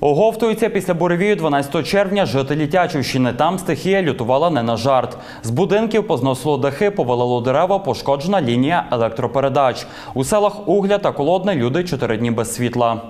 Оговтуються після буревію 12 червня жителі Тячівщини. Там стихія лютувала не на жарт. З будинків позносило дахи, повалило дерева, пошкоджена лінія електропередач. У селах Угля та Колодне люди чотири дні без світла.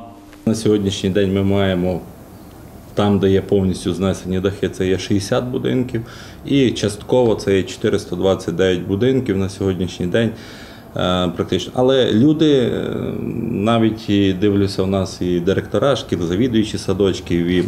На сьогоднішній день ми маємо там, де є повністю знесені дахи, це є 60 будинків, і частково це є 429 будинків на сьогоднішній день. Е, Практично. Але люди, е, навіть дивлюся, у нас і директора шкіл, завідуючі садочків, і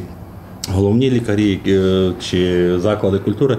головні лікарі е, чи заклади культури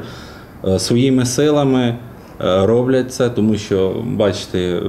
своїми силами роблять це, тому що бачите,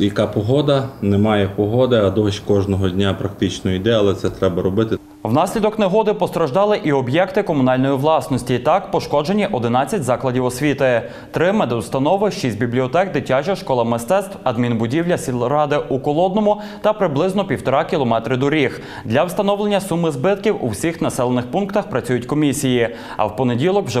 яка погода, немає погоди, а дощ кожного дня практично йде, але це треба робити. Внаслідок негоди постраждали і об'єкти комунальної власності. Так пошкоджені 11 закладів освіти, три медустанови, 6 бібліотек, дитяча школа мистецтв, адмінбудівля сільради у Колодному та приблизно півтора кілометри доріг. Для встановлення суми збитків у всіх населених пунктах працюють комісії. А в понеділок вже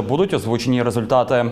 будуть озвучені результати.